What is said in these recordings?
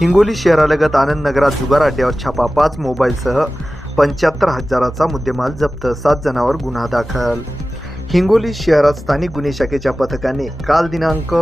हिंगोली शहरालगत आनंद नगरात जुगार अड्ड्यावर छापा पाच मोबाईलसह पंच्याहत्तर हजाराचा मुद्देमाल जप्त सात जणांवर गुन्हा दाखल. हिंगोली शहरात स्थानिक गुन्हे शाखेच्या पथकाने काल दिनांक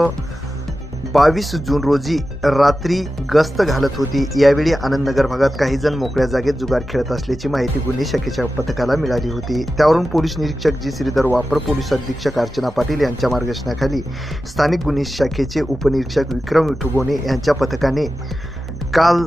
बावीस जून रोजी रात्री गस्त घालत होती. यावेळी आनंदनगर भागात काही जण मोकळ्या जागेत जुगार खेळत असल्याची माहिती गुन्हे शाखेच्या पथकाला मिळाली होती. त्यावरून पोलीस निरीक्षक जी. श्रीधर वापर पोलीस अधीक्षक अर्चना पाटील यांच्या मार्गदर्शनाखाली स्थानिक गुन्हे शाखेचे उपनिरीक्षक विक्रम विठुबोने यांच्या पथकाने काल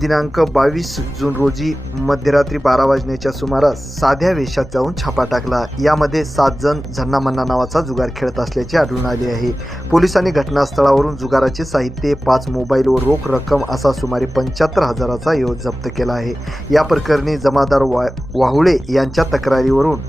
दिनांक बावीस जून रोजी मध्यरात्री बारा वाजण्याच्या सुमारास साध्या वेशात जाऊन छापा टाकला. यामध्ये सात जण झन्ना मन्ना नावाचा जुगार खेळत असल्याचे आढळून आले आहे. पोलिसांनी घटनास्थळावरून जुगाराचे साहित्य पाच मोबाईल व रोख रक्कम असा सुमारे पंच्याहत्तर हजाराचा योग जप्त केला आहे. या प्रकरणी जमादार वा वाहुळे यांच्या तक्रारीवरून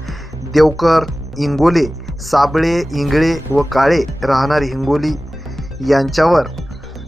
देवकर इंगोले साबळे इंगळे व काळे राहणार हिंगोली यांच्यावर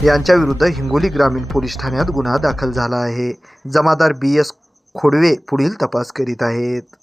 यांच्याविरुद्ध हिंगोली ग्रामीण पोलीस ठाण्यात गुन्हा दाखल झाला आहे. जमादार बी एस खोडवे पुढील तपास करीत आहेत.